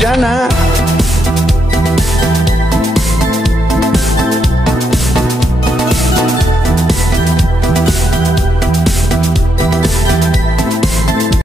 Jana.